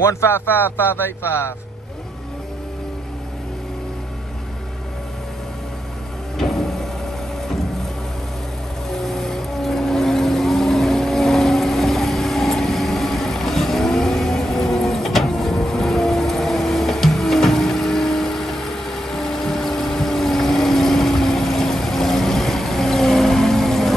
One five five five eight five.